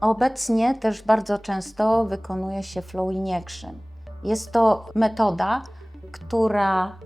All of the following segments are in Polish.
Obecnie też bardzo często wykonuje się flow injection. Jest to metoda, która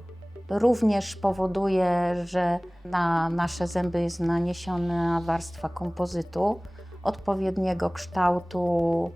również powoduje, że na nasze zęby jest naniesiona warstwa kompozytu odpowiedniego kształtu,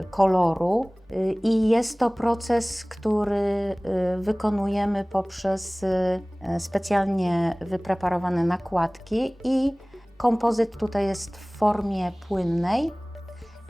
y, koloru. Y, I jest to proces, który y, wykonujemy poprzez specjalnie wypreparowane nakładki i kompozyt tutaj jest w formie płynnej.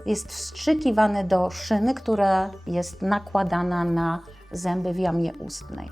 Jest wstrzykiwany do szyny, która jest nakładana na zęby w jamie ustnej.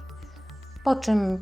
Po czym y,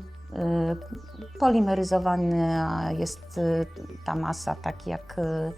polimeryzowana jest y, ta masa tak jak, y,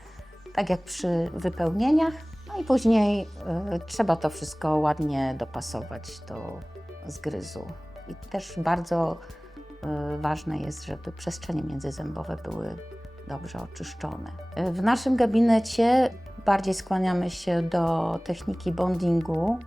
tak jak przy wypełnieniach. No i później trzeba to wszystko ładnie dopasować do zgryzu. I też bardzo ważne jest, żeby przestrzenie międzyzębowe były dobrze oczyszczone. W naszym gabinecie bardziej skłaniamy się do techniki bondingu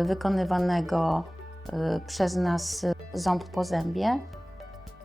y, wykonywanego y, przez nas ząb po zębie,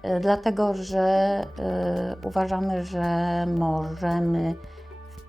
y, dlatego że uważamy, że możemy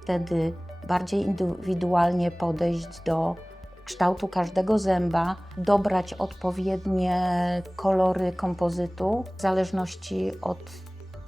wtedy bardziej indywidualnie podejść do kształtu każdego zęba, dobrać odpowiednie kolory kompozytu w zależności od,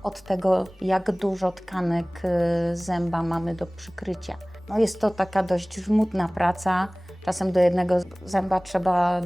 od tego, jak dużo tkanek y, zęba mamy do przykrycia. No jest to taka dość żmudna praca. Czasem do jednego zęba trzeba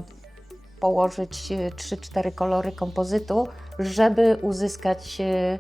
położyć y, 3-4 kolory kompozytu, żeby uzyskać y,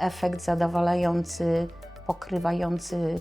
efekt zadowalający, pokrywający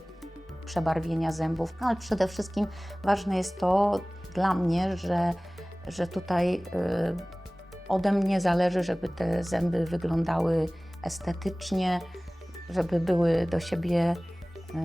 przebarwienia zębów. No, ale przede wszystkim ważne jest to dla mnie, że, że tutaj y, ode mnie zależy, żeby te zęby wyglądały estetycznie, żeby były do siebie y,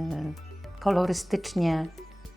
kolorystycznie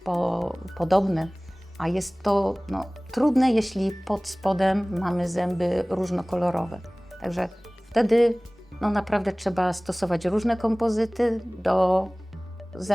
po, podobne. A jest to no, trudne, jeśli pod spodem mamy zęby różnokolorowe. Także wtedy no, naprawdę trzeba stosować różne kompozyty do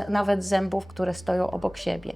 nawet zębów, które stoją obok siebie.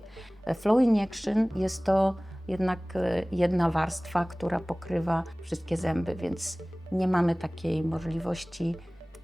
Flow injection jest to jednak e, jedna warstwa, która pokrywa wszystkie zęby, więc nie mamy takiej możliwości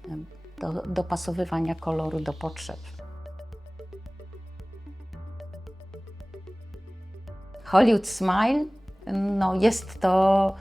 em, do, dopasowywania koloru do potrzeb. Hollywood Smile no jest to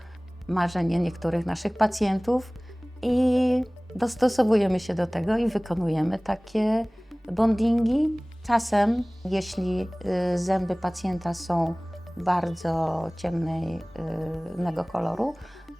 marzenie niektórych naszych pacjentów i dostosowujemy się do tego i wykonujemy takie bondingi. Czasem, jeśli y, zęby pacjenta są bardzo ciemnego koloru,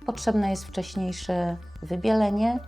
potrzebne jest wcześniejsze wybielenie,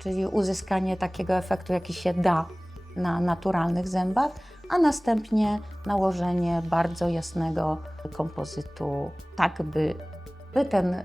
czyli uzyskanie takiego efektu, jaki się da na naturalnych zębach, a następnie nałożenie bardzo jasnego kompozytu, tak by, by ten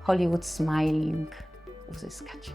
Hollywood Smiling uzyskać.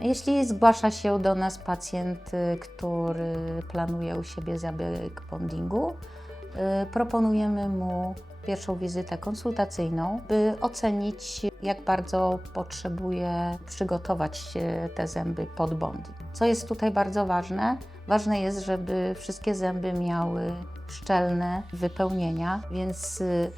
Jeśli zgłasza się do nas pacjent, y, który planuje u siebie zabieg bondingu, y, proponujemy mu pierwszą wizytę konsultacyjną, by ocenić, jak bardzo potrzebuje przygotować te zęby pod bonding. Co jest tutaj bardzo ważne? Ważne jest, żeby wszystkie zęby miały szczelne wypełnienia, więc y,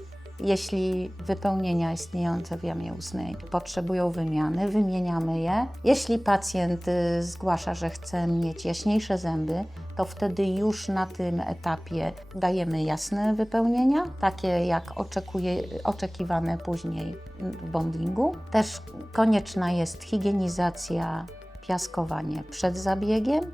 jeśli wypełnienia istniejące w jamie ustnej potrzebują wymiany, wymieniamy je. Jeśli pacjent y, zgłasza, że chce mieć jaśniejsze zęby, to wtedy już na tym etapie dajemy jasne wypełnienia, takie jak oczekuje, oczekiwane później w bondingu. Też konieczna jest higienizacja, piaskowanie przed zabiegiem.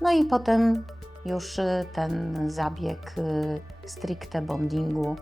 No i potem już y, ten zabieg y, stricte bondingu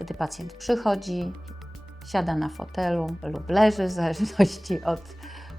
gdy pacjent przychodzi, siada na fotelu lub leży, w zależności od,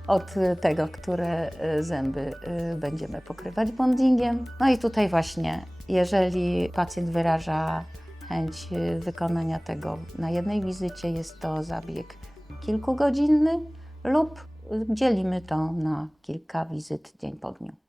od tego, które y, zęby y, będziemy pokrywać bondingiem. No i tutaj właśnie, jeżeli pacjent wyraża chęć y, wykonania tego na jednej wizycie, jest to zabieg kilkugodzinny lub dzielimy to na kilka wizyt dzień po dniu.